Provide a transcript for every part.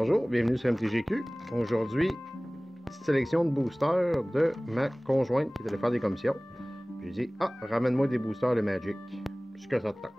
Bonjour, bienvenue sur MTGQ. Aujourd'hui, petite sélection de boosters de ma conjointe qui allait faire des commissions. J'ai dit, ah, ramène-moi des boosters de Magic. Jusqu'à ça de temps.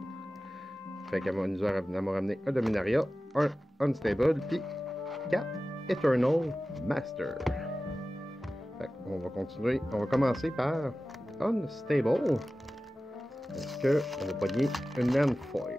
Fait qu'elle nous m'a ramené un Dominaria, un Unstable, puis 4 Eternal Master. Fait on va continuer, on va commencer par Unstable. Est-ce qu'on va pogner une land foil?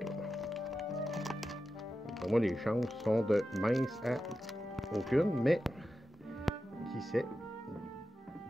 Moi, les chances sont de mince à aucune, mais qui sait?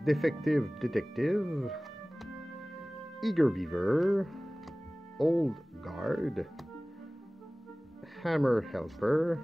Defective Detective, Eager Beaver, Old Guard, Hammer Helper,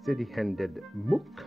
Steady Handed Mook,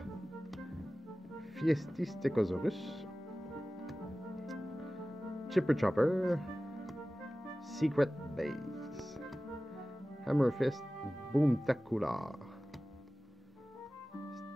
Fiesty Stegosaurus, Chipper Chopper, Secret Base, Hammerfist Boomtacular,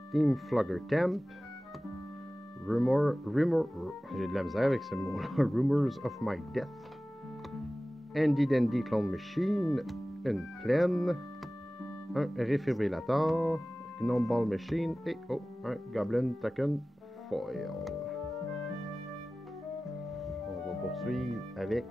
Steam Flugger Temp, Rumor, Rumor, j'ai de la misère avec ce mot Rumors of My Death, Andy Dandy Clone Machine, une plaine, un réfibrillateur, Gnome Ball Machine et oh, un Goblin Token Foil. On va poursuivre avec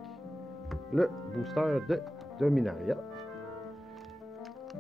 le booster de Dominaria.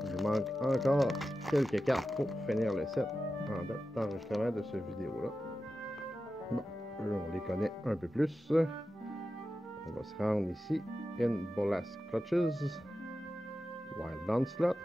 Il manque encore quelques cartes pour finir le set en date d'enregistrement de cette vidéo-là. Bon, là, on les connaît un peu plus. On va se rendre ici. In Bolas Clutches. Wild Onslaught.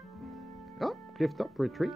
Ah, Clifftop Retreat.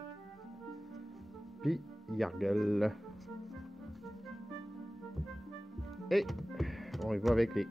Puis Yargle. Et on y va avec les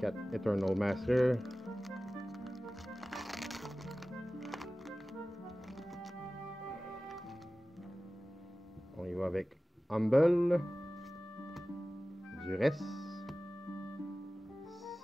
4 Eternal Master. Avec Humble, Duress,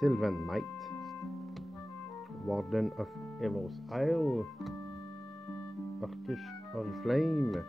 Sylvan Might, Warden of Evo's Isle, Orcish Oriflame,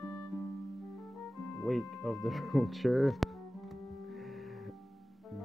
Wake of the Vulture,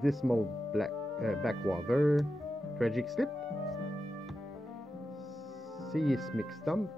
Dismal Black uh, Backwater, Tragic Slip, Seismic Stump,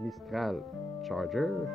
Mistral Charger,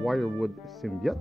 Wirewood Symbiote,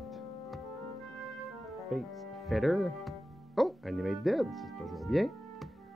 Fate's Feather, oh, Animate Dead, c'est toujours bien,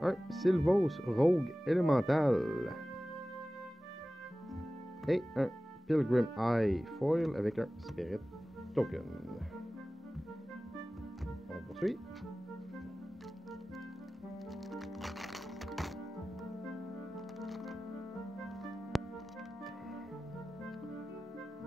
un Sylvos Rogue Elemental, et un Pilgrim Eye Foil avec un Spirit Token. On poursuit.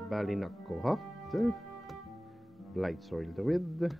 Balina Cohort, Blight Soil Druid,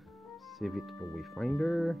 Civic Wayfinder,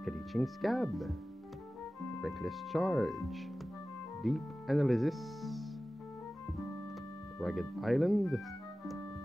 Screeching Scab, Reckless Charge, Deep Analysis, Rugged Island,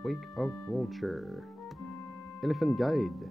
Wake of Vulture, Elephant Guide,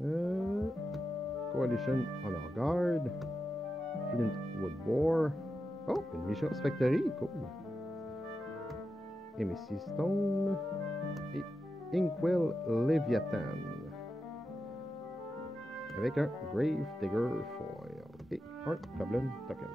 uh, Coalition Honor Guard, Flintwood War, oh, une Mission's Factory, cool. Emissy Stone et Inkwell Leviathan. Avec un Grave Digger Foil et un Goblin Token.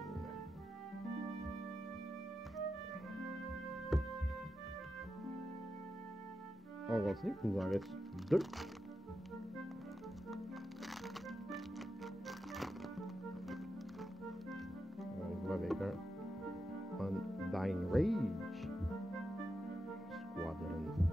On continue, il nous en reste deux. On va avec un Undying Rage.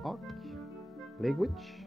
Hawk, Plague Witch,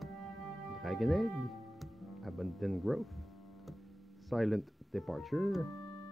Dragon Egg, Abundant Growth, Silent Departure,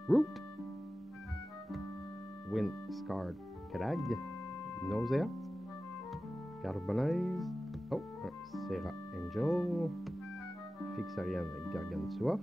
Root, Wind Scarred Crag, Nausea, Carbonized, oh, un Serra Angel, Fixarian Gargantua,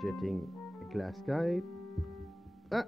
Jetting Glasskite, ah,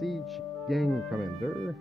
Siege Gang Commander,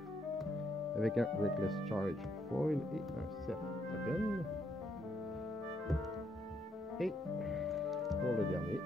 avec un Reckless Charge Foil et un Set Token. Et pour le dernier,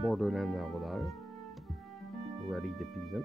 Borderland Marauder, Ready the Peasant,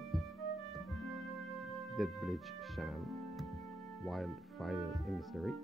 Dead Village Sham, Wildfire Emissary,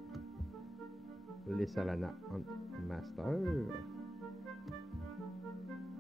les Salana Hunt Master,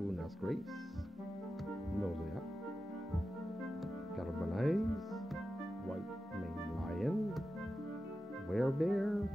Una's Grace, Nausea, Carbonize, White Mane Lion, Werebear,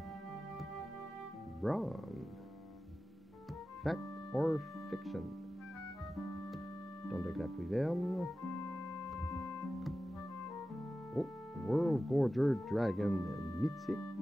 Brawn, Fact or Fiction, Thunderclap Wyvern, oh, World Gorger Dragon Mythique,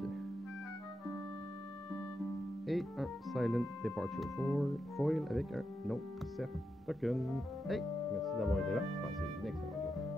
un Silent Departure for Foil avec un No Set Token. Hey, merci d'avoir été là. Passez une excellente journée.